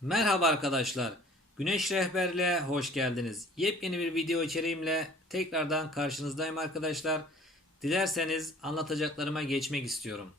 Merhaba arkadaşlar. Güneş Rehber'le hoş geldiniz. Yepyeni bir video içeriğimle tekrardan karşınızdayım arkadaşlar. Dilerseniz anlatacaklarıma geçmek istiyorum.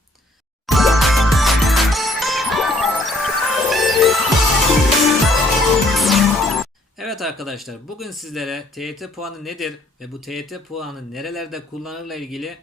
Evet arkadaşlar bugün sizlere TYT puanı nedir ve bu TYT puanı nerelerde kullanılırla ilgili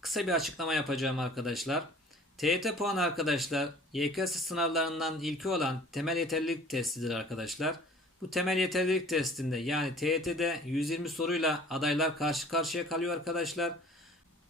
kısa bir açıklama yapacağım arkadaşlar. TYT puanı arkadaşlar YKS sınavlarından ilki olan temel yeterlilik testidir arkadaşlar. Bu temel yeterlilik testinde yani TYT'de 120 soruyla adaylar karşı karşıya kalıyor arkadaşlar.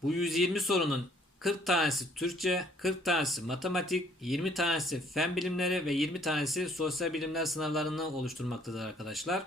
Bu 120 sorunun 40 tanesi Türkçe, 40 tanesi matematik, 20 tanesi fen bilimleri ve 20 tanesi sosyal bilimler sınavlarını oluşturmaktadır arkadaşlar.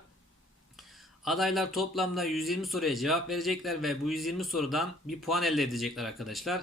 Adaylar toplamda 120 soruya cevap verecekler ve bu 120 sorudan bir puan elde edecekler arkadaşlar.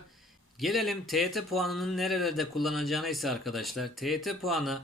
Gelelim TYT puanının nerelerde kullanılacağına ise arkadaşlar. TYT puanı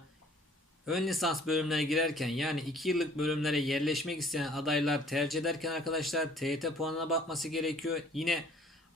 ön lisans bölümlerine girerken yani 2 yıllık bölümlere yerleşmek isteyen adaylar tercih ederken arkadaşlar TYT puanına bakması gerekiyor. Yine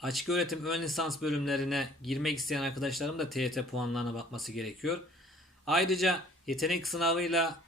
açık öğretim ön lisans bölümlerine girmek isteyen arkadaşlarım da TYT puanlarına bakması gerekiyor. Ayrıca yetenek sınavıyla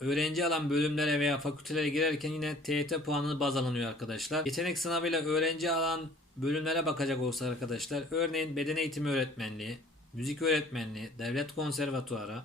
öğrenci alan bölümlere veya fakültelere girerken yine TYT puanını baz alınıyor arkadaşlar. Yetenek sınavıyla öğrenci alan bölümlere bakacak olsak arkadaşlar örneğin beden eğitimi öğretmenliği, müzik öğretmenliği, devlet konservatuarı,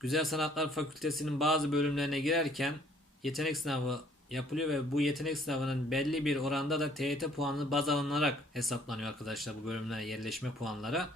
Güzel Sanatlar Fakültesinin bazı bölümlerine girerken yetenek sınavı yapılıyor ve bu yetenek sınavının belli bir oranda da TYT puanı baz alınarak hesaplanıyor arkadaşlar bu bölümlere yerleşme puanları.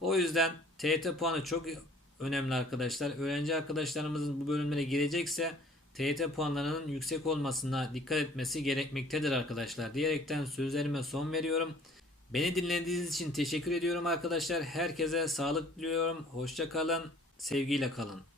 O yüzden TYT puanı çok önemli arkadaşlar. Öğrenci arkadaşlarımızın bu bölümlere girecekse TYT puanlarının yüksek olmasına dikkat etmesi gerekmektedir arkadaşlar. Diyerekten sözlerime son veriyorum. Beni dinlediğiniz için teşekkür ediyorum arkadaşlar. Herkese sağlık diliyorum. Hoşça kalın. Sevgiyle kalın.